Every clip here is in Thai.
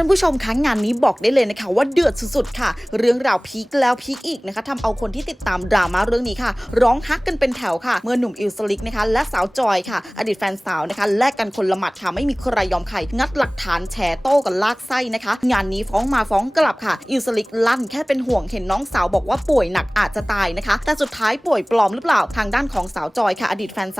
ท่านผู้ชมคะงานนี้บอกได้เลยนะคะว่าเดือดสุดๆค่ะ เรื่องราวพีคแล้วพีคอีกนะคะทำเอาคนที่ติดตามดราม่าเรื่องนี้ค่ะ ร้องฮักกันเป็นแถวค่ะ เมื่อหนุ่มอิลสลิกนะคะและสาวจอยค่ะ อดีตแฟนสาวนะคะแลกกันคนละหมัดค่ะไม่มีใครยอมใครงัดหลักฐานแฉโต้กันลากไส้นะคะ งานนี้ฟ้องมาฟ้องกลับค่ะอิลสลิกลั่นแค่เป็นห่วงเห็นน้องสาวบอกว่าป่วยหนักอาจจะตายนะคะ แต่สุดท้ายป่วยปลอมหรือเปล่าทางด้านของสาวจอยค่ะ อดีตแฟนส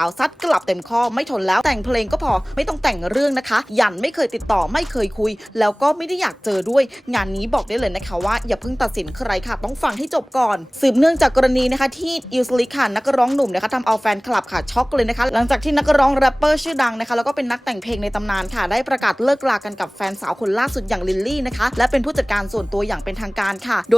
าวซัดกลับเต็มข้อไม่ทนแล้วแต่งเพลงก็พอไม่ต้องแต่งเรื่องนะคะ ยันไม่เคยติดต่อไม่เคยคุย แล้วก็ไม่ได้อยากเจอด้วย งานนี้บอกได้เลยนะคะว่าอย่าเพิ่งตัดสินใครค่ะ ต้องฟังให้จบก่อน สืบเนื่องจากกรณีนะคะที่อิลสลิค่ะนักร้องหนุ่มนะคะทำเอาแฟนคลับค่ะช็อกเลยนะคะ หลังจากที่นักร้องแรปเปอร์ชื่อดังนะคะแล้วก็เป็นนักแต่งเพลงในตำนานค่ะ ได้ประกาศเลิกลากันกับแฟนสาวคนล่าสุดอย่างลิลลี่นะคะและเป็นผู้จัดการส่วนตัวอย่างเป็นทางการค่ะ โด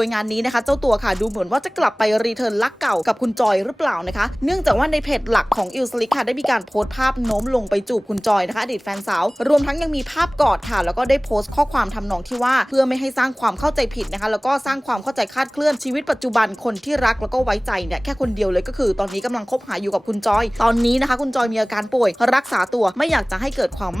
ยงานนี้นะคะ เจ้าตัวค่ะดูเหมือนว่าจะกลับไปรีเทิร์นรักเก่ากับคุณจอยหรือเปล่านะคะ เนื่องจากว่าในเพจหลักของอิลสลิค่ะได้มีการโพสต์ภาพโน้มลงไปจูบคุณจอยนะคะอดีตแฟนสาว รวมทั้งยังมีภาพกอดค่ะ แล้วก็ได้โพสต์ข้อความความทำนองที่ว่าเพื่อไม่ให้สร้างความเข้าใจผิดนะคะ แล้วก็สร้างความเข้าใจคาดเคลื่อนชีวิตปัจจุบันคนที่รักแล้วก็ไว้ใจเนี่ยแค่คนเดียวเลยก็คือตอนนี้กำลังคบหาอยู่กับคุณจอย ตอนนี้นะคะ คุณจอยมีอาการป่วย รักษาตัวไม่อยากจะให้เกิดความไ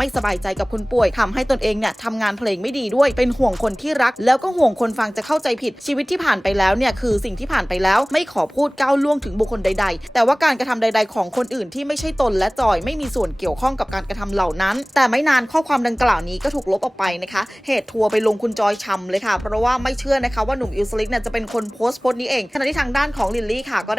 ม่สบายใจกับคุณป่วยทำให้ตนเองเนี่ยทำงานเพลงไม่ดีด้วย เป็นห่วงคนที่รัก แล้วก็ห่วงคนฟังจะเข้าใจผิดชีวิตที่ผ่านไปแล้วเนี่ยคือสิ่งที่ผ่านไปแล้วไม่ขอพูดก้าวล่วงถึงบุคคลใด ๆ แต่ว่าการกระทำใด ๆ ของคนอื่นที่ไม่ใช่ตนและจอยไม่มีส่วนเกี่ยวข้องกับการกระทำเหล่านั้น แต่ไม่นานข้อความดังกล่าวนี้ก็ถูกลบออกไปนะคะเหตุทัวร์ไปลงคุณจอยชำเลยค่ะ เพราะว่าไม่เชื่อนะคะว่าหนุ่มอิลสลิกเนี่ยจะเป็นคนโพสต์โพสต์นี้เองขณะที่ทางด้านของลิลลี่ค่ะ ก็ไ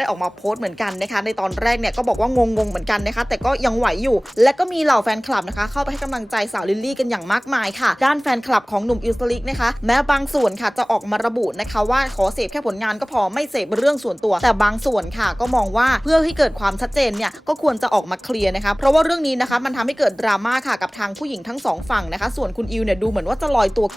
ด้ออกมาโพสต์เหมือนกันนะคะ ในตอนแรกเนี่ยก็บอกว่างงๆเหมือนกันนะคะ แต่ก็ยังไหวอยู่ และก็มีเหล่าแฟนคลับนะคะ เข้าไปให้กำลังใจสาวลิลลี่กันอย่างมากมายค่ะ ด้านแฟนคลับของหนุ่มอิลสลิกนะคะ แม้บางส่วนค่ะจะออกมาระบุนะคะว่าขอเสพแค่ผลงานก็พอไม่เสพเรื่องส่วนตัว แต่บางส่วนค่ะ ก็มองว่าเพื่อให้เกิดความชัดเจนเนี่ยก็ควรจะออกมาเคลียร์นะคะเพราะว่าเรื่องนี้นะคะมันทำให้เกิดดราม่าค่ะกับทางผู้หญิงทั้งสองฝั่งนะคะส่วนคุณอิวเนี่ยดูเหมือนว่าจะลอยตัวเ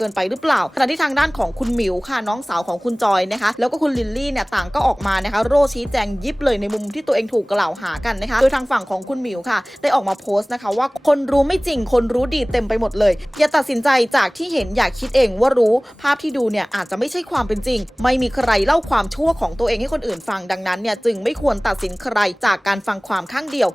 กินไปหรือเปล่าขณะที่ทางด้านของคุณหมิวค่ะน้องสาวของคุณจอยนะคะ แล้วก็คุณลิลลี่เนี่ยต่างก็ออกมานะคะ โร่ชี้แจงยิบเลยในมุมที่ตัวเองถูกกล่าวหากันนะคะ โดยทางฝั่งของคุณหมิวค่ะ ได้ออกมาโพสต์นะคะ ว่าคนรู้ไม่จริงคนรู้ดีเต็มไปหมดเลย อย่าตัดสินใจจากที่เห็นอยากคิดเองว่ารู้ภาพที่ดูเนี่ยอาจจะไม่ใช่ความเป็นจริง ไม่มีใครเล่าความชั่วของตัวเองให้คนอื่นฟังดังนั้นเนี่ยจึงไม่ควรตัดสินใครจากการฟังความข้างเดียว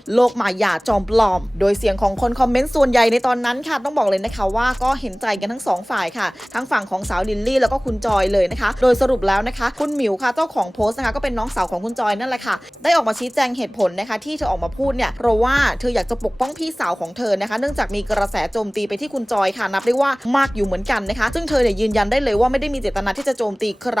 โลกมายาจอมปลอม โดยเสียงของคนคอมเมนต์ส่วนใหญ่ในตอนนั้นค่ะต้องบอกเลยนะคะว่าก็เห็นใจกันทั้งสองฝ่ายค่ะ ทั้งฝั่งของสาวลิลลี่แล้วก็คุณจอยเลยนะคะ โดยสรุปแล้วนะคะ คุณหมิวค่ะเจ้าของโพสต์นะคะก็เป็นน้องสาวของคุณจอยนั่นแหละค่ะ ได้ออกมาชี้แจงเหตุผลนะคะ ที่เธอออกมาพูดเนี่ยเพราะว่าเธออยากจะปกป้องพี่สาวของเธอนะคะ เนื่องจากมีกระแสโจมตีไปที่คุณจอยค่ะนับได้ว่ามากอยู่เหมือนกันนะคะ ซึ่งเธอเนี่ยยืนยันได้เลยว่าไม่ได้มีเจตนาที่จะโจมตีใคร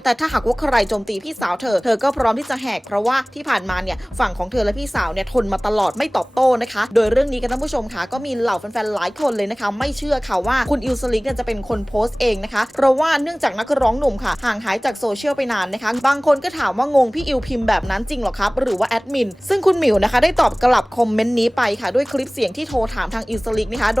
แต่ถ้าหากว่าใครโจมตีพี่สาวเธอเธอก็พร้อมที่จะแหกเพราะว่าที่ผ่านมาเนี่ยฝั่งของเธอและพี่สาวเนี่ยทนมาตลอดไม่ตอบโต้นะคะ โดยเรื่องนี้กันท่านผู้ชมค่ะก็มีเหล่าแฟนๆหลายคนเลยนะคะ ไม่เชื่อค่ะว่าคุณอิลสลิกเนี่ยจะเป็นคนโพสต์เองนะคะ เพราะว่าเนื่องจากนักร้องหนุ่มค่ะ ห่างหายจากโซเชียลไปนานนะคะ บางคนก็ถามว่างงพี่อิลพิมพ์แบบนั้นจริงหรอครับ หรือว่าแอดมิน ซึ่งคุณหมิวนะคะได้ตอบกลับคอมเมนต์นี้ไปค่ะ ด้วยคลิปเสียงที่โทรถามทางอิลสลิกนะคะ โด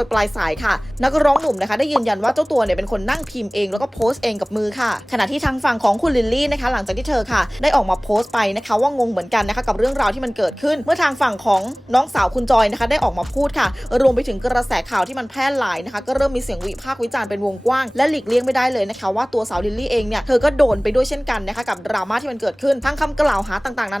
ยปลายสายค่ะ นักร้องหนุ่มนะคะได้ยืนยันว่าเจ้าตัวเนี่ยเป็นคนนั่งพิมพ์เองแล้วก็โพสต์เองกับมือค่ะ ขณะที่ทางฝั่งของคุณลิลลี่นะคะ หลังจากที่เธอค่ะ ได้ออกมาโพสต์ไปนะคะว่างงเหมือนกันนะคะกับเรื่องราวที่มันเกิดขึ้น เมื่อทางฝั่งของน้องสาวคุณจอยนะคะได้ออกมาพูดค่ะ รวมไปถึงกระแสข่าวที่มันแพร่หลายนะคะ ก็เริ่มมีเสียงวิพากษ์วิจารณ์เป็นวงกว้าง และหลีกเลี่ยงไม่ได้เลยนะคะ ว่าตัวสาวลิลลี่เองเนี่ยเธอก็โดนไปด้วยเช่นกันนะคะกับดราม่าที่มันเกิดขึ้นทั้งคำกล่าวหาต่างๆนา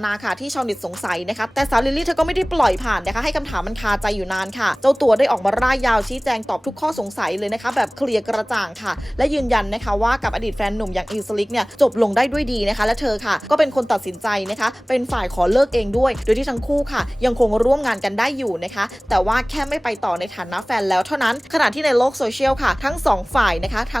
นาค่ะที่ชาวเน็ตสงสัยนะคะแต่สาวลิลลี่เธอก็ไม่ได้ปล่อยผ่านนะคะให้คำถามมันคาใจอยู่นานค่ะ เจ้าตัวได้ออกมาร่ายยาวชี้แจงตอบทุกข้อสงสัยเลยนะคะแบบเคลียร์กระจ่างค่ะ และยืนยันนะคะว่ากับอดีตแฟนหนุ่มอย่างอิลสลิกเนี่ยจบลงได้ด้วยดีนะคะและเธอค่ะ ก็เป็นคนตัดสินใจนะคะ เป็นฝ่ายขอเลิกเองด้วย โดยที่ทั้งคู่ค่ะ ยังคงร่วมงานกันได้อยู่นะคะ แต่ว่าแค่ไม่ไปต่อในฐานะแฟนแล้วเท่านั้นขณะที่ในโลกโซเชียลค่ะ ทั้งสองฝ่ายนะคะทั้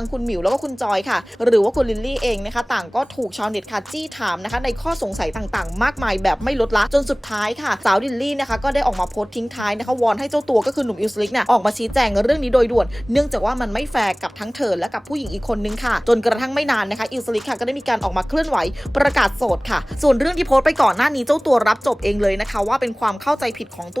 งคุณหมิวแล้วก็คุณจอยค่ะ หรือว่าคุณลิลลี่เองนะคะ ต่างก็ถูกชาวเน็ตค่ะจี้ถามนะคะ ในข้อสงสัยต่างๆ มากมายแบบไม่ลดละจนสุดท้ายค่ะ สาวลิลลี่นะคะก็ได้ออกมาโพสต์ทิ้งท้ายนะคะวอนให้เจ้าตัวก็คือหนุ่มอิลสลิกเนี่ยออกมาชี้แจงเรื่องนี้โดยด่วน เนื่องจากว่ามันไม่แฟร์กับทั้งเธอและกับผู้หญิงอีกคนนึงค่ะ จนกระทั่งไม่นานนะคะอิลสลิกค่ะก็ได้มีการออกมาเคลื่อนไหวประกาศโสดค่ะ ส่วนเรื่องที่โพสต์ไปก่อนหน้านี้เจ้าตัวรับจบเองเลยนะคะ ว่าเป็นความเข้าใจผิดของตั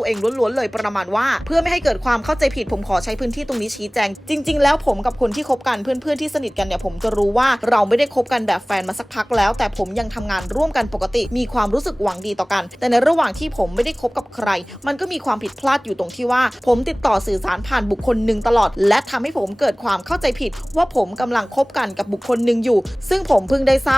วเองล้วนๆเลยประมาณว่า เพื่อไม่ให้เกิดความเข้าใจผิดผมขอใช้พื้นที่ตรงนี้ชี้แจง จริง ๆ แล้วผมกับคนที่คบกันเพื่อนๆที่สนิทกันเนี่ยผมจะรู้ว่าเราไม่ได้คบกันแบบแฟนมาสักพักแล้ว แต่ผมยังทำงานร่วมกันปกติ มีความรู้สึกหวังดีต่อกัน แต่ในระหว่างที่ผมไม่ได้คบกับใคร มันก็มีความผิดพลาดอยู่ตรงที่ว่า ผมติดต่อสื่อสารผ่านบุคคลหนึ่งตลอด และทำให้ผมเกิดความเข้าใจผิด ว่าผมกำลังคบกันกับบุคคลหนึ่งอยู่ ซึ่งผมเพิ่งได้ทรา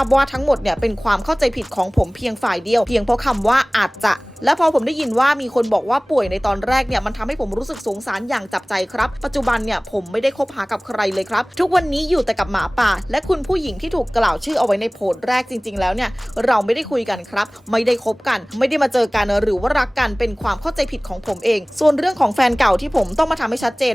บว่าทั้งหมดเนี่ยเป็นความเข้าใจผิดของผมเพียงฝ่ายเดียว เพียงเพราะคำว่าอาจจะ และพอผมได้ยินว่ามีคนบอกว่าป่วยในตอนแรกเนี่ยมันทำให้ผมรู้สึกสงสารอย่างจับใจครับ ปัจจุบันเนี่ยผมไม่ได้คบหากับใครเลยครับ ทุกวันนี้อยู่แต่กับหมาป่า และคุณผู้หญิงที่ถูกกล่าวชื่อเอาไว้ในโพสต์แรกจริง ๆ แล้วเนี่ยเราไม่ได้คุยกันครับ ไม่ได้คบกัน ไม่ได้มาเจอกันหรือว่ารักกันเป็นความเข้าใจผิดของผมเอง ส่วนเรื่องของแฟนเก่าที่ผมต้องมาทำให้ชัดเจน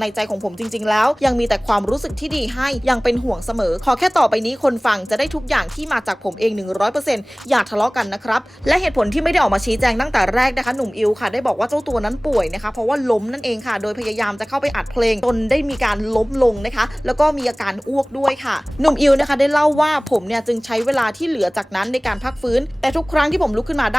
ในใจของผมจริง ๆ แล้ว ยังมีแต่ความรู้สึกที่ดีให้ยังเป็นห่วงเสมอ ขอแค่ต่อไปนี้คนฟังจะได้ทุกอย่างที่มาจากผมเอง 100%อย่าทะเลาะกันนะครับและเหตุผลที่ไม่ได้ออกมาชี้แจงตั้งแต่แรกนะคะหนุ่มอิวค่ะได้บอกว่าเจ้าตัวนั้นป่วยนะคะเพราะว่าล้มนั่นเองค่ะ โดยพยายามจะเข้าไปอัดเพลงจนได้มีการล้มลงนะคะ แล้วก็มีอาการอ้วกด้วยค่ะ หนุ่มอิวนะคะได้เล่าว่าผมเนี่ยจึงใช้เวลาที่เหลือจากนั้นในการพักฟื้น แต่ทุกครั้งที่ผมลุกขึ้นมาไ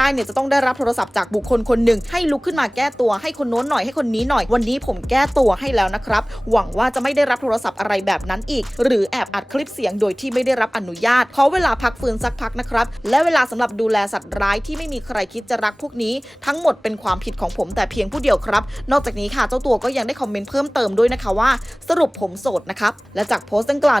ด้เนี่ยจะต้องได้รับโทรศัพท์จากบุคคลคนหนึ่ง ให้ลุกขึ้นมาแก้ตัวให้คนโน้นหน่อยให้คนนี้หน่อย วันนี้ผมแก้ตัวให้แล้วนะครับ หวังว่าจะไม่ได้รับโทรศัพท์อะไรแบบนั้นอีก หรือแอบอัดคลิปเสียงโดยที่ไม่ได้รับอนุญาตขอเวลาพักฟื้นสักพักนะครับและเวลาสำหรับดูแลสัตว์ร้ายที่ไม่มีใครคิดจะรักพวกนี้ทั้งหมดเป็นความผิดของผมแต่เพียงผู้เดียวครับ นอกจากนี้ค่ะเจ้าตัวก็ยังได้คอมเมนต์เพิ่มเติมด้วยนะคะว่า สรุปผมโสดนะครับและจากโพสต์ดังกล่าว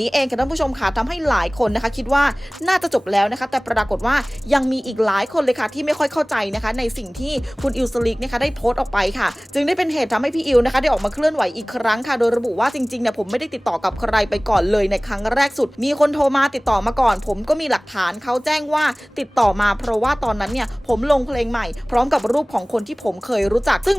นี้เองค่ะท่านผู้ชมค่ะทำให้หลายคนนะคะ คิดว่าน่าจะจบแล้วนะคะ แต่ปรากฏว่ายังมีอีกหลายคนเลยค่ะที่ไม่ค่อยเข้าใจนะคะ ในสิ่งที่คุณอิวสลิกนะคะได้โพสต์ออกไปค่ะ จึงได้เป็นเหตุทำให้พี่อิวนะคะ ได้ออกมาเคลื่อนไหวอีกครั้งค่ะโดยระบุว่าจริงๆเนี่ยผมไม่ได้ติดต่อกับใครไปก่อนเลยในครั้งแรกสุด มีคนโทรมาติดต่อมาก่อน ผมก็มีหลักฐานเขาแจ้งว่าติดต่อมาเพราะว่าตอนนั้นเนี่ยผมลงเพลงใหม่พร้อมกับรูปของคนที่ผมเคยรู้จัก ซึ่ง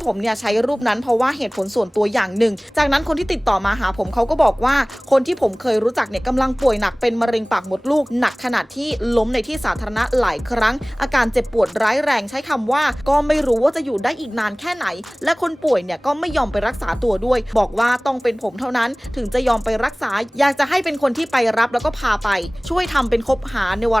ผมเนี่ยใช้รูปนั้นเพราะว่าเหตุผลส่วนตัวอย่างหนึ่ง จากนั้นคนที่ติดต่อมาหาผมเขาก็บอกว่า คนที่ผมเคยรู้จักเนี่ยกำลังป่วยหนักเป็นมะเร็งปากมดลูกหนักขนาดที่ล้มในที่สาธารณะหลายครั้ง อาการเจ็บปวดร้ายแรงใช้คำว่า ก็ไม่รู้ว่าจะอยู่ได้อีกนานแค่ไหน และคนป่วยเนี่ยก็ไม่ยอมไปรักษาตัวด้วย บอกว่าต้องเป็นผมเท่านั้น ถึงจะยอมไปรักษา อยากจะให้เป็นคนที่ไปรับแล้วก็พาไป ช่วยทำเป็นคบหาในวา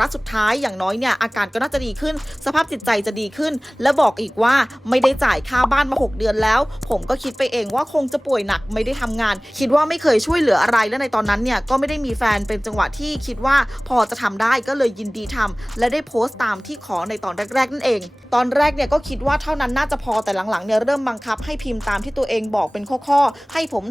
ระสุดท้ายอย่างน้อยเนี่ยอาการก็น่าจะดีขึ้น สภาพจิตใจจะดีขึ้นและบอกอีกว่าไม่ได้จ่ายค่าบ้านมา 6 เดือนแล้ว ผมก็คิดไปเองว่าคงจะป่วยหนักไม่ได้ทำงาน คิดว่าไม่เคยช่วยเหลืออะไรและในตอนนั้นเนี่ยก็ไม่ได้มีแฟนเป็นจังหวะที่คิดว่าพอจะทำได้ก็เลยยินดีทำและได้โพสต์ตามที่ขอในตอนแรกๆนั่นเอง ตอนแรกเนี่ยก็คิดว่าเท่านั้นน่าจะพอแต่หลังๆเนี่ยเริ่มบังคับให้พิมพ์ตามที่ตัวเองบอกเป็นข้อๆให้ผม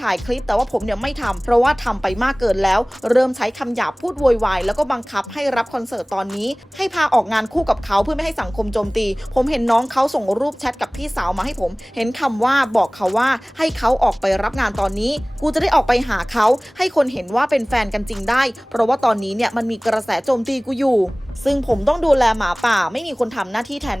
ถ่ายคลิปแต่ว่าผมเนี่ยไม่ทำเพราะว่าทำไปมากเกินแล้ว เริ่มใช้คำหยาบพูดโวยวายแล้วก็บังคับให้รับคอนเสิร์ตตอนนี้ ให้พาออกงานคู่กับเขาเพื่อไม่ให้สังคมโจมตี ผมเห็นน้อง้องเขาส่งรูปแชทกับพี่สาวมาให้ผม เห็นคำว่าบอกเขาว่าให้เขาออกไปรับงานตอนนี้ กูจะได้ออกไปหาเขาให้คนเห็นว่าเป็นแฟนกันจริงได้ เพราะว่าตอนนี้เนี่ยมันมีกระแสโจมตีกูอยู่ ซึ่งผมต้องดูแลหมาป่า ไม่มีคนทำหน้าที่แทน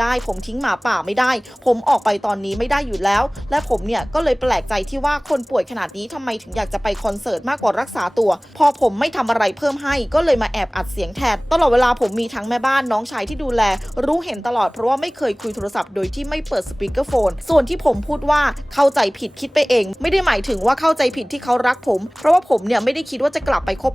ได้ ผมทิ้งหมาป่าไม่ได้ ผมออกไปตอนนี้ไม่ได้อยู่แล้ว และผมเนี่ยก็เลยแปลกใจที่ว่าคนป่วยขนาดนี้ทำไมถึงอยากจะไปคอนเสิร์ตมากกว่ารักษาตัว พอผมไม่ทำอะไรเพิ่มให้ก็เลยมาแอบอัดเสียงแทนตลอดเวลาผมมีทั้งแม่บ้านน้องชายที่ดูแล รู้เห็นตลอดเพราะว่าไม่เคยคุยโทรศัพท์โดยที่ไม่เปิดสปีกเกอร์โฟนส่วนที่ผมพูดว่าเข้าใจผิดคิดไปเอง ไม่ได้หมายถึงว่าเข้าใจผิดที่เขารักผม เพราะว่าผมเนี่ยไม่ได้คิดว่าจะกลับไปคบ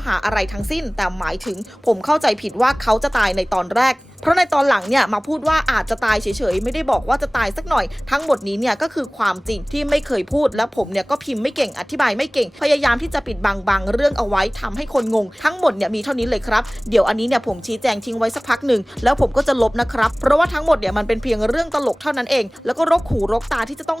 หาอะไรทั้งสิ้น แต่หมายถึงผมเข้าใจผิดว่าเขาจะตายในตอนแรก เพราะในตอนหลังเนี่ยมาพูดว่าอาจจะตายเฉยๆ ไม่ได้บอกว่าจะตายสักหน่อย ทั้งหมดนี้เนี่ยก็คือความจริงที่ไม่เคยพูด และผมเนี่ยก็พิมพ์ไม่เก่งอธิบายไม่เก่ง พยายามที่จะปิดบังบางเรื่องเอาไว้ทำให้คนงง ทั้งหมดเนี่ยมีเท่านี้เลยครับ เดี๋ยวอันนี้เนี่ยผมชี้แจงทิ้งไว้สักพักหนึ่งแล้วผมก็จะลบนะครับ เพราะว่าทั้งหมดเนี่ยมันเป็นเพียงเรื่องตลกเท่านั้นเอง แล้วก็รกหูรกตาที่จะต้อง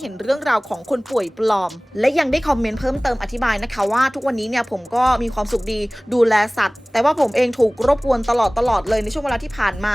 เห็นเรื่องราวของคนป่วยปลอม และยังได้คอมเมนต์เพิ่มเติมอธิบายนะคะว่าทุกวันนี้เนี่ยผมก็มีความสุขดีดูแลสัตว์ แต่ว่าผมเองถูกรบกวนตลอดตลอดเลยในช่วงเวลาที่ผ่านมา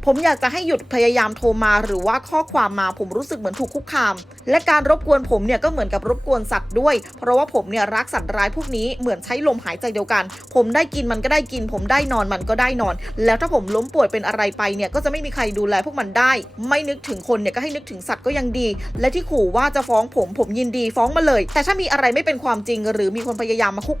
ผมอยากจะให้หยุดพยายามโทรมาหรือว่าข้อความมาผมรู้สึกเหมือนถูกคุกคาม และการรบกวนผมเนี่ยก็เหมือนกับรบกวนสัตว์ด้วย เพราะว่าผมเนี่ยรักสัตว์ร้ายพวกนี้เหมือนใช้ลมหายใจเดียวกัน ผมได้กินมันก็ได้กิน ผมได้นอนมันก็ได้นอน แล้วถ้าผมล้มป่วยเป็นอะไรไปเนี่ยก็จะไม่มีใครดูแลพวกมันได้ ไม่นึกถึงคนเนี่ยก็ให้นึกถึงสัตว์ก็ยังดี และที่ขู่ว่าจะฟ้องผมผมยินดีฟ้องมาเลย แต่ถ้ามีอะไรไม่เป็นความจริง หรือมีคนพยายามมาคุก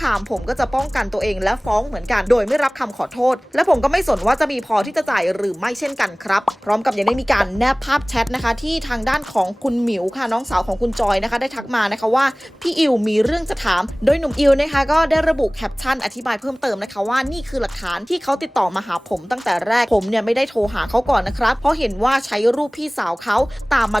คาม ผมก็จะป้องกันตัวเองและฟ้องเหมือนกัน โดยไม่รับคำขอโทษ และผมก็ไม่สนว่าจะมีพอที่จะจ่ายหรือไม่เช่นกันครับ พร้อมกับยังได้มีการแนบภาพแชทนะคะที่ทางด้านของคุณหมิวค่ะน้องสาวของคุณจอยนะคะได้ทักมานะคะว่าพี่อิวมีเรื่องจะถาม โดยหนุ่มอิวนะคะก็ได้ระบุแคปชั่นอธิบายเพิ่มเติมนะคะว่านี่คือหลักฐานที่เขาติดต่อมาหาผมตั้งแต่แรกผมเนี่ยไม่ได้โทรหาเขาก่อนนะครับ เพราะเห็นว่าใช้รูปพี่สาวเขาตามมา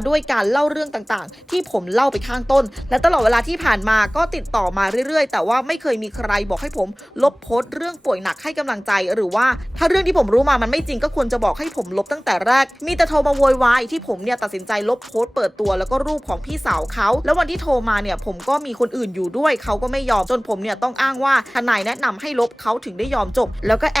ด้วยการเล่าเรื่องต่างๆ ที่ผมเล่าไปข้างต้น และตลอดเวลาที่ผ่านมาก็ติดต่อมาเรื่อยๆ แต่ว่าไม่เคยมีใครบอกให้ผม ลบโพสต์เรื่องป่วยหนักให้กำลังใจ หรือว่าถ้าเรื่องที่ผมรู้มามันไม่จริงก็ควรจะบอกให้ผมผมลบตั้งแต่แรก มีแต่โทรมาโวยวายที่ผมเนี่ยตัดสินใจลบโพสต์เปิดตัวแล้วก็รูปของพี่สาวเขา แล้ววันที่โทรมาเนี่ยผมก็มีคนอื่นอยู่ด้วยเขาก็ไม่ยอมจนผมเนี่ยต้องอ้างว่าทนายแนะนำให้ลบเขาถึงได้ยอมจบ แล้วก็แอ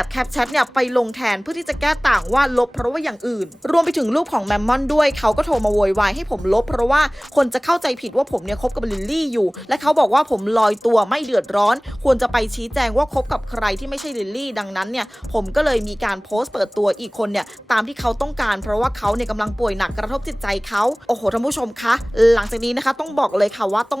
บแคปแชทเนี่ยไปลงแทนเพื่อที่จะแก้ต่างว่าลบเพราะว่าอย่างอื่น รวมไปถึงรูปของแมมมอนด้วยเขาก็โทรมาโวยวายให้ผมลบ เพราะว่าคนจะเข้าใจผิดว่าผมเนี่ยคบกับลิลลี่อยู่ และเขาบอกว่าผมลอยตัวไม่เดือดร้อน ควรจะไปชี้แจงว่าคบกับใครที่ไม่ใช่ลิลลี่ ดังนั้นเนี่ยผมก็เลยมีการโพสต์เปิดตัวอีกคนเนี่ยตามที่เขาต้องการ เพราะว่าเขาเนี่ยกำลังป่วยหนักกระทบจิตใจเขาโอ้โหท่านผู้ชมคะหลังจากนี้นะคะ ต้องบอกเลยค่ะว่าต้อ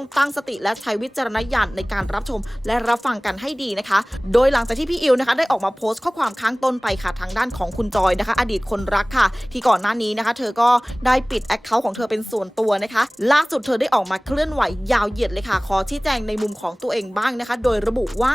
งตั้งสติและใช้วิจารณญาณในการรับชม และรับฟังกันให้ดีนะคะ โดยหลังจากที่พี่อิวนะคะ ได้ออกมาโพสต์ข้อความค้างต้นไปค่ะทางด้านของคุณจอยนะคะ อดีตคนรักค่ะ ที่ก่อนหน้านี้นะคะ เธอก็ได้ปิดแอคเคาท์ของเธอเป็นส่วนตัวนะคะล่าสุดเธอได้ออกมาเคลื่อนไหวยาวเหยียดเลยค่ะ ขอชี้แจงในมุมของตัวเองบ้างนะคะ โดยระบุว่า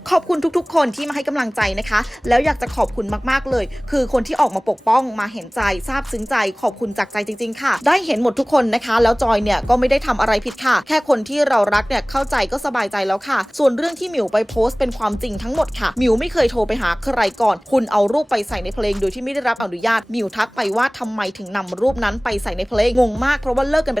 ขอบคุณทุกๆ คนที่มาให้กำลังใจนะคะ แล้วอยากจะขอบคุณมากๆเลย คือคนที่ออกมาปกป้องมาเห็นใจซาบซึ้งใจขอบคุณจากใจจริง ๆ ค่ะ ได้เห็นหมดทุกคนนะคะ แล้วจอยเนี่ยก็ไม่ได้ทำอะไรผิดค่ะ แค่คนที่เรารักเนี่ยเข้าใจก็สบายใจแล้วค่ะ ส่วนเรื่องที่หมิวไปโพสต์เป็นความจริงทั้งหมดค่ะหมิวไม่เคยโทรไปหาใครก่อน คุณเอารูปไปใส่ในเพลงโดยที่ไม่ได้รับอนุญาตหมิวทักไปว่าทำไมถึงนำรูปนั้นไปใส่ในเพลงงงมากเพราะว่าเลิกกันไป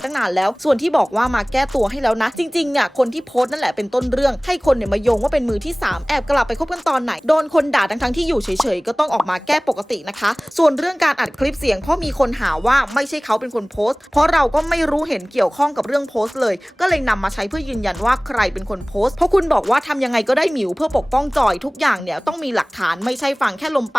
ตั้งนานแล้ว ส่วนที่บอกว่ามาแก้ตัวให้แล้วนะ จริงๆเนี่ยคนที่โพสต์นั่นแหละเป็นต้นเรื่องให้คนเนี่ยมาโยงว่าเป็นมือที่สามแอบกลับไปคบกันตอนไหน โดนคนด่าทั้งๆที่อยู่เฉยๆ ก็ต้องออกมาแก้ปกตินะคะ ส่วนเรื่องการอัดคลิปเสียงเพราะมีคนหาว่าไม่ใช่เขาเป็นคนโพสต์ เพราะเราก็ไม่รู้เห็นเกี่ยวข้องกับเรื่องโพสต์เลย ก็เลยนำมาใช้เพื่อยืนยันว่าใครเป็นคนโพสต์ เพราะคุณบอกว่าทำยังไงก็ได้หมิวเพื่อปกป้องจอยทุกอย่างเนี่ยต้องมีหลักฐานไม่ใช่ฟังแค่ลมป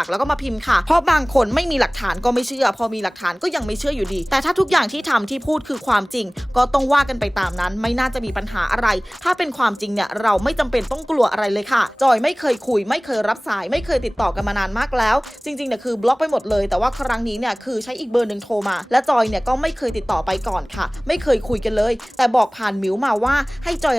ากแล้วก็มาพิมพ์ค่ะ เพราะบางคนไม่มีหลักฐานก็ไม่เชื่อ พอมีหลักฐานก็ยังไม่เชื่ออยู่ดี แต่ถ้าทุกอย่างที่ทำที่พูดคือความจริง ก็ต้องว่ากันไปตามนั้น ไม่น่าจะมีปัญหาอะไร ถ้าเป็นความจริงเนี่ยเราไม่จำเป็นต้องกลัวอะไรเลยค่ะจอยไม่เคยคุย ไม่เคยรับสาย ไม่เคยติดต่อกันมานานมากแล้ว จริงๆเนี่ยคือบล็อกไปหมดเลย แต่ว่าครั้งนี้เนี่ยคือใช้อีกเบอร์หนึ่งโทรมา และจอยเนี่ยก็ไม่เคยติดต่อไปก่อนค่ะ ไม่เคยคุยกันเลย แต่บอกผ่านมิวมาว่าให้จอย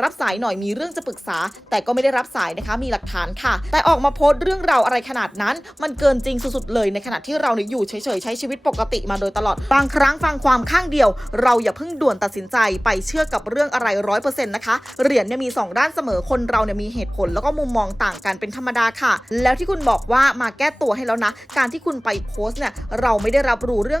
รับสายหน่อยมีเรื่องจะปรึกษา แต่ก็ไม่ได้รับสายนะคะมีหลักฐานค่ะ แต่ออกมาโพสต์เรื่องราวอะไรขนาดนั้น มันเกินจริงสุดๆเลยในขณะที่เราเนี่ยอยู่เฉยๆใช้ชีวิตปกติมาโดยตลอดบางครั้งฟังความข้างเดียว เราอย่าเพิ่งด่วนตัดสินใจไปเชื่อกับเรื่องอะไรร้อยเปอร์เซ็นต์นะคะเหรียญเนี่ยมีสองด้านเสมอคนเราเนี่ยมีเหตุผลแล้วก็มุมมองต่างกันเป็นธรรมดาค่ะ แล้วที่คุณบอกว่ามาแก้ตัวให้แล้วนะ การที่คุณไปโพสต์เนี่ยเราไม่ได้รับรู้เรื่อ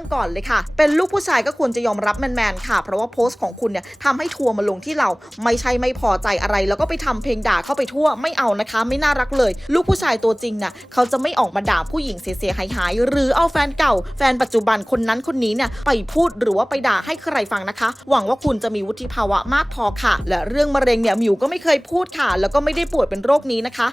งก่อนเลยค่ะ เป็นลูกผู้ชายก็ควรจะยอมรับแมนๆค่ะ เพราะว่าโพสต์ของคุณเนี่ยทำให้ทัวร์มาลงที่เราไม่ใช่ไม่พอใจอะไร แล้วก็ไปทำเพลงด่าเข้าไปทั่วไม่เอานะคะ ไม่น่ารักเลย ลูกผู้ชายตัวจริงน่ะเขาจะไม่ออกมาด่าผู้หญิงเสียหายหายหรือเอาแฟนเก่า แฟนปัจจุบันคนนั้นคนนี้เนี่ยไปพูดหรือว่าไปด่าให้ใครฟังนะคะ หวังว่าคุณจะมีวุฒิภาวะมากพอค่ะ และเรื่องมะเร็งเนี่ยมิวก็ไม่เคยพูดค่ะ แล้วก็ไม่ได้ป่วยเป็นโรคนี้นะคะ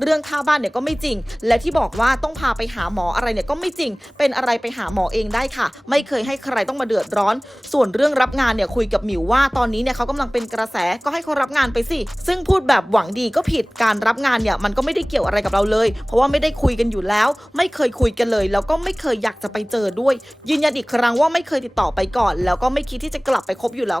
เรื่องค่าบ้านเนี่ยก็ไม่จริง และที่บอกว่าต้องพาไปหาหมออะไรเนี่ยก็ไม่จริง เป็นอะไรไปหาหมอเองได้ค่ะ ไม่เคยให้ใครต้องมาเดือดร้อน ส่วนเรื่องรับงานเนี่ยคุยกับหมิวว่าตอนนี้เนี่ยเขากำลังเป็นกระแสก็ให้เขารับงานไปสิ ซึ่งพูดแบบหวังดีก็ผิดการรับงานเนี่ยมันก็ไม่ได้เกี่ยวอะไรกับเราเลย เพราะว่าไม่ได้คุยกันอยู่แล้ว ไม่เคยคุยกันเลย แล้วก็ไม่เคยอยากจะไปเจอด้วย ยืนยันอีกครั้งว่าไม่เคยติดต่อไปก่อน แล้วก็ไม่คิดที่จะกลับไปคบอยู่แล้ว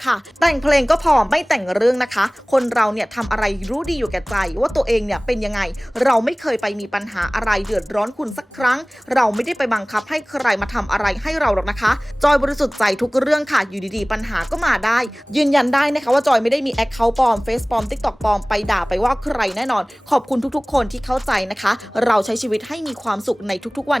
ค่ะ แต่งเพลงก็พอไม่แต่งเรื่องนะคะ คนเราเนี่ยทำอะไรรู้ดีอยู่แก่ใจ ว่าตัวเองเนี่ยเป็นยังไง เราไม่เคยไปมีปัญหาอะไรเดือดร้อนคุณสักครั้ง เราไม่ได้ไปบังคับให้ใครมาทำอะไรให้เราหรอกนะคะ จอยบริสุทธิ์ใจทุกเรื่องค่ะอยู่ดีๆ ปัญหาก็มาได้ ยืนยันได้นะคะว่าจอยไม่ได้มีแอคเคาท์ปลอมเฟซปลอมทิกตอกปลอมไปด่าไปว่าใครแน่นอน ขอบคุณทุกๆ คนที่เข้าใจนะคะ เราใช้ชีวิตให้มีความสุขในทุกๆ วัน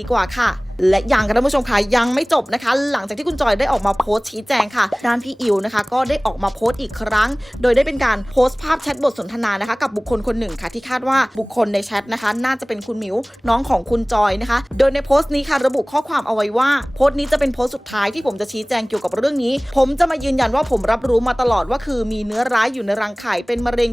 ดีกว่าค่ะ และอยังกันท่านผู้ชมค่ะยังไม่จบนะคะ หลังจากที่คุณจอยได้ออกมาโพสต์ชี้แจงค่ะด้านพี่อิวนะคะ ก็ได้ออกมาโพสต์อีกครั้ง โดยได้เป็นการโพสต์ภาพแชทบทสนทนานะคะ กับบุคคลคนหนึ่งค่ะที่คาดว่าบุคคลในแชทนะคะ น่าจะเป็นคุณหมิวน้องของคุณจอยนะคะ โดยในโพสต์นี้ค่ะระบุข้อความเอาไว้ว่า โพสต์นี้จะเป็นโพสต์สุดท้ายที่ผมจะชี้แจงเกี่ยวกับเรื่องนี้ ผมจะมายืนยันว่าผมรับรู้มาตลอดว่าคือมีเนื้อร้ายอยู่ในรังไข่เป็นมะเร็ง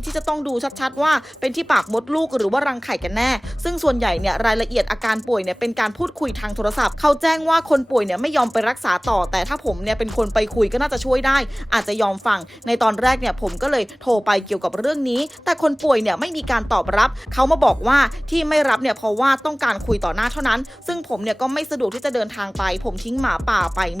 ที่จะต้องดูชัดๆ ว่าเป็นที่ปากมดลูกหรือว่ารังไข่กันแน่ ซึ่งส่วนใหญ่เนี่ยรายละเอียดอาการป่วยเนี่ยเป็นการพูดคุยทางโทรศัพท์ เขาแจ้งว่าคนป่วยเนี่ยไม่ยอมไปรักษาต่อ แต่ถ้าผมเนี่ยเป็นคนไปคุยก็น่าจะช่วยได้ อาจจะยอมฟังในตอนแรกเนี่ยผมก็เลยโทรไปเกี่ยวกับเรื่องนี้ แต่คนป่วยเนี่ยไม่มีการตอบรับ เขามาบอกว่าที่ไม่รับเนี่ยเพราะว่าต้องการคุยต่อหน้าเท่านั้น ซึ่งผมเนี่ยก็ไม่สะดวกที่จะเดินทางไป ผมทิ้งหมาป่าไปไ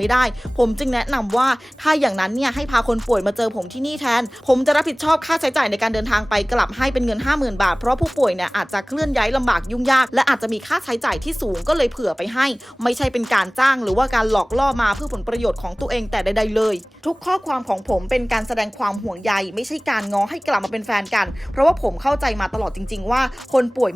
ม่ได้ ผมจึงแนะนำว่าถ้าอย่างนั้นเนี่ยให้พาคนป่วยมาเจอผมที่นี่แทน ผมจะรับผิดชอบค่าใช้จ่ายในการเดินทางไปกลับให้เป็นเงิน 50,000 บาท เพราะผู้ป่วยเนี่ยอาจจะเคลื่อนย้ายลำบากยุ่งยาก และอาจจะมีค่าใช้จ่ายที่สูงก็เลยเผื่อไปให้ ไม่ใช่เป็นการจ้างหรือว่าการหลอกล่อมาเพื่อผลประโยชน์ของตัวเองแต่ใดๆเลย ทุกข้อความของผมเป็นการแสดงความห่วงใยไม่ใช่การง้อให้กลับมาเป็นแฟนกัน เพราะว่าผมเข้าใจมาตลอดจริง ๆ ว่า คนป่วย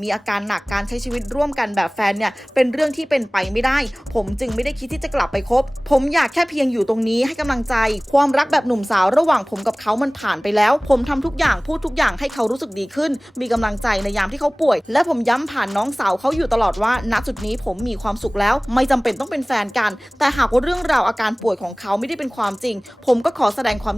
มีอาการหนักการใช้ชีวิตร่วมกันแบบแฟนเนี่ยเป็นเรื่องที่เป็นไปไม่ได้ ผมจึงไม่ได้คิดที่จะกลับไปคบ ผมอยากแค่เพียงอยู่ตรงนี้ให้กำลังใจ ความรักแบบหนุ่มสาวระหว่างผมกับเขามันผ่านไปแล้ว ผมทำทุกอย่างพูดทุกอย่างให้เขารู้สึกดีขึ้น มีกำลังใจในยามที่เขาป่วย และผมย้ำผ่านน้องสาวเขาอยู่ตลอดว่า ณจุดนี้ผมมีความสุขแล้ว ไม่จำเป็นต้องเป็นแฟนกัน แต่หากว่าเรื่องราวอาการป่วยของเขาไม่ได้เป็นความจริง ผมก็ขอแสดงความ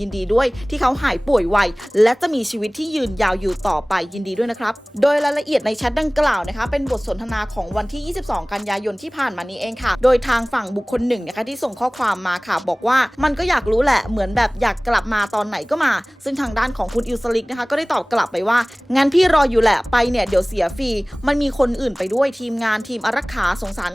ยินดีด้วย ที่เขาหายป่วยไวและจะมีชีวิตที่ยืนยาวอยู่ต่อไปยินดีด้วยนะครับโดยรายละเอียดในแชทดังกล่าวนะคะ เป็นบทสนทนาของวันที่ 22 กันยายนที่ผ่านมานี้เองค่ะ โดยทางฝั่งบุคคลหนึ่งนะคะที่ส่งข้อความมาค่ะ บอกว่ามันก็อยากรู้แหละเหมือนแบบอยากกลับมาตอนไหนก็มา ซึ่งทางด้านของคุณอิวสลิกนะคะก็ได้ตอบกลับไปว่างั้นพี่รออยู่แหละไปเนี่ยเดี๋ยวเสียฟรีมันมีคนอื่นไปด้วยทีมงานทีมอารักขาสงสาร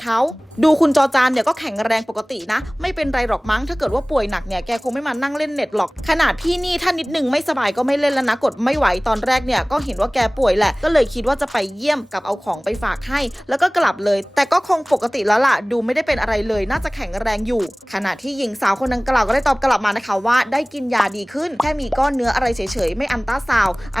เขาดูคุณจอจานเนี่ยก็แข็งแรงปกตินะ ไม่เป็นไรหรอกมั้งถ้าเกิดว่าป่วยหนักเนี่ยแกคงไม่มานั่งเล่นเน็ตหรอก ขนาดพี่นี่ถ้านิดหนึ่งไม่สบายก็ไม่เล่นแล้วนะกดไม่ไหวตอนแรกเนี่ยก็เห็นว่าแกป่วยแหละ ก็เลยคิดว่าจะไปเยี่ยมกับเอาของไปฝากให้ แล้วก็กลับเลย แต่ก็คงปกติแล้วล่ะ ดูไม่ได้เป็นอะไรเลย น่าจะแข็งแรงอยู่ ขณะที่หญิงสาวคนดังกล่าวก็ได้ตอบกลับมานะคะว่า ได้กินยาดีขึ้น แค่มีก้อนเนื้ออะไรเฉยๆไม่อันต้าซาวอ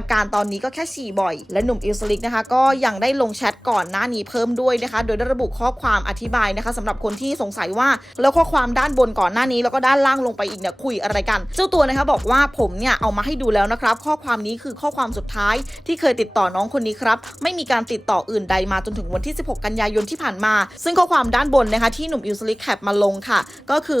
าการตอนนี้ก็แค่ฉี่บ่อย และหนุ่มอิลสลิกนะคะ ก็ยังได้ลงแชทก่อนหน้านี้เพิ่มด้วยนะคะ โดยได้ระบุข้อความอธิบายนะคะสำหรับคนที่สงสัยว่า แล้วข้อความด้านบนก่อนหน้านี้แล้วก็ด้านล่างลงไปอีกเนี่ยคุยอะไรกัน เจ้าตัวนะคะบอกว่าผมเนี่ยเอามาให้ดูแล้วนะครับ ข้อความนี้คือข้อความสุดท้ายที่เคยติดต่อน้องคนนี้ครับ ไม่มีการติดต่ออื่นใดมาจนถึงวันที่ 16 กันยายนที่ผ่านมา ซึ่งข้อความด้านบนนะคะที่หนุ่มอิลสลิกแคปมาลงค่ะ ก็คือ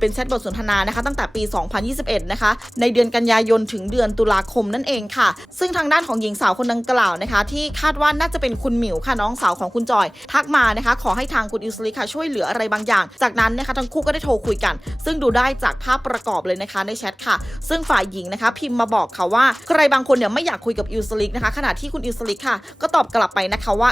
เป็นแชทบทสนทนานะคะตั้งแต่ปี 2021 นะคะ ในเดือนกันยายนถึงเดือนตุลาคมนั่นเองค่ะ ซึ่งทางด้านของหญิงสาวคนดังกล่าวนะคะ ที่คาดว่าน่าจะเป็นคุณหมิวค่ะน้องสาวของคุณจอย ทักมานะคะ ขอให้ทางคุณอิลสลิกค่ะช่วยวยเหลืออะไรบางอย่าง จากนั้นนะคะทั้งคู่ก็ได้โทรคุยกัน ซึ่งดูได้จากภาพประกอบเลยนะคะในแชทค่ะ ซึ่งฝ่ายหญิงนะคะ พิมพ์มาบอกค่ะว่าใครบางคนเนี่ยไม่อยากคุยกับอิลสลิกนะคะขณะที่คุณอิลสลิกค่ะ ก็ตอบกลับไปนะคะว่า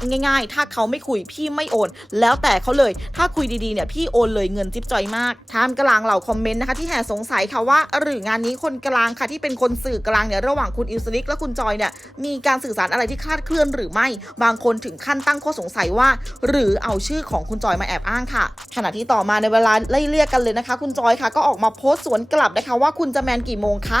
ง่าย ๆ ถ้าเขาไม่คุยพี่ไม่โอน แล้วแต่เขาเลย ถ้าคุยดีๆเนี่ยพี่โอนเลยเงินจิ๊บจอยมากท่ามกลางเหล่าคอมเมนต์นะคะที่แห่สงสัยค่ะว่า หรืองานนี้คนกลางค่ะที่เป็นคนสื่อกลางเนี่ยระหว่างคุณอิลสลิกและคุณจอยเนี่ยมีการสื่อสารอะไรที่คลาดเคลื่อนหรือไม่ บางคนถึงขั้นตั้งข้อสงสัยว่า หรือเอาชื่อของคุณจอยมาแอบอ้างค่ะ ขณะที่ต่อมาในเวลาไล่เลี่ยกันเลยนะคะ คุณจอยค่ะก็ออกมาโพสต์สวนกลับนะคะ ว่าคุณจะแมนกี่โมงคะ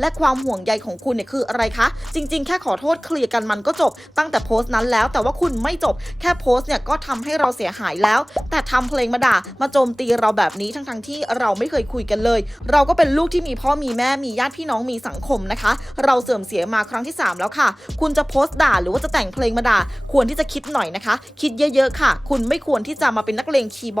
และความห่วงใยของคุณเนี่ยคืออะไรคะ จริง ๆ แค่ขอโทษเคลียร์กันมันก็จบ ตั้งแต่โพสต์นั้นแล้ว แต่ว่าคุณไม่จบ แค่โพสต์เนี่ยก็ทำให้เราเสียหายแล้ว แต่ทำเพลงมาด่ามาโจมตีเราแบบนี้ทั้งๆที่เราไม่เคยคุยกันเลย เราก็เป็นลูกที่มีพ่อมีแม่มีญาติพี่น้องมีสังคมนะคะ เราเสื่อมเสียมาครั้งที่ 3 แล้วค่ะ คุณจะโพสต์ด่าหรือว่าจะแต่งเพลงมาด่าควรที่จะคิดหน่อยนะคะ คิดเยอะๆค่ะ คุณไม่ควรที่จะมาเป็นนักเลงคีย์บ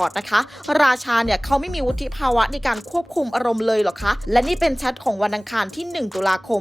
อร์ดนะคะ ราชาเนี่ยเขาไม่มีวุฒิภาวะในการควบคุมอารมณ์เลยหรอกคะ และนี่เป็นแชทของวันอังคารที่ 1 ตุลาคม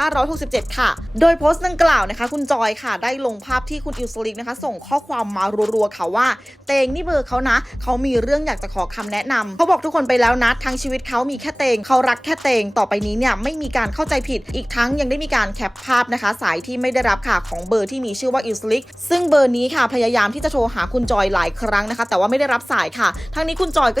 2567 ค่ะ โดยโพสต์ดังกล่าวนะคะ คุณจอยค่ะ ได้ลงภาพที่คุณอิลสลิกนะคะ ส่งข้อความมารัวๆค่ะว่า เตงนี่เบอร์เขานะ เขามีเรื่องอยากจะขอคำแนะนำเขาบอกทุกคนไปแล้วนะทั้งชีวิตเขามีแค่เตงเขารักแค่เตงต่อไปนี้เนี่ยไม่มีการเข้าใจผิด อีกทั้งยังได้มีการแคปภาพนะคะ สายที่ไม่ได้รับค่ะของเบอร์ที่มีชื่อว่าอิลสลิกซึ่งเบอร์นี้ค่ะพยายามที่จะโทรหาคุณจอยหลายครั้งนะคะ แต่ว่าไม่ได้รับสายค่ะ ทั้งนี้คุณจอยก็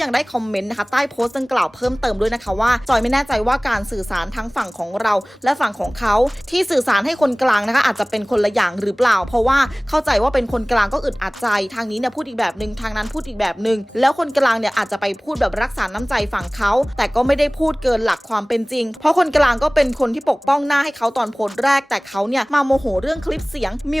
ยังได้คอมเมนต์นะคะใต้โพสต์ดังกล่าวเพิ่มเติมด้วยนะคะว่า จอยไม่แน่ใจว่าการสื่อสารทั้งฝั่งของเรา และฝั่งของเขาที่สื่อสารให้คนกลางนะคะ อาจจะเป็นคนละอย่างหรือเปล่า เพราะว่าเข้าใจว่าเป็นคนกลางก็อึดอัดใจ ทางนี้เนี่ยพูดอีกแบบหนึ่งทางนั้นพูดอีกแบบหนึ่งแล้วคนกลางเนี่ยอาจจะไปพูดแบบรักษาน้ำใจฝั่งเขาแต่ก็ไม่ได้พูดเกินหลักความเป็นจริง เพราะคนกลางก็เป็นคนที่ปกป้องหน้าให้เขาตอนโพสต์แรก แต่เขาเนี่ยมาโมโหเรื่องคลิปเสียงมิ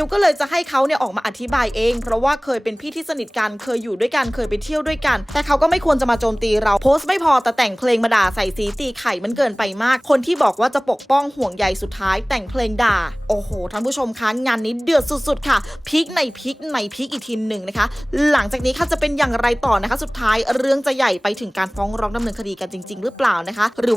วก็เลยจะให้เขาเนี่ยออกมาอธิบายเอง เพราะว่าเคยเป็นพี่ที่สนิทกันเคยอยู่ด้วยกันเคยไปเที่ยวด้วยกัน แต่เขาก็ไม่ควรจะมาโจมตีเราโพสต์ไม่พอแต่แต่งเพลงมาด่าใส่สีตีไข่มันเกินไปมาก คนที่บอกว่าจะปกป้องห่วงใยสุดท้ายแต่งเพลงด่า โอ้โหท่านผู้ชมคะงานนี้เดือดสุดๆค่ะพีคในพีคในพีคอีกทีหนึ่งนะคะ หลังจากนี้ค่ะจะเป็นอย่างไรต่อนะคะ สุดท้ายเรื่องจะใหญ่ไปถึงการฟ้องร้องดำเนินคดีกันจริง ๆ หรือเปล่านะคะ หรือ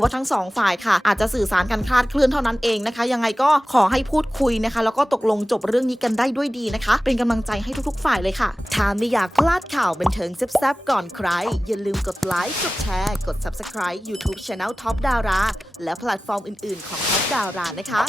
ว่าทั้งสองฝ่ายค่ะ อาจจะสื่อสารกันคลาดเคลื่อนเท่านั้นเองนะคะ ยังไงก็ขอให้พูดคุยนะคะ แล้วก็ตกลงจบเรื่องนี้กันได้ด้วยดีนะคะ เป็นกำลังใจให้ทุกๆ ฝ่ายเลยค่ะถ้าไม่อยากพลาดข่าวบันเทิงแซ่บๆก่อนใคร อย่าลืมกดไลค์ กดแชร์ กด Subscribe YouTube Channel Top Dara และแพลตฟอร์มอื่นๆของ Top Dara นะคะ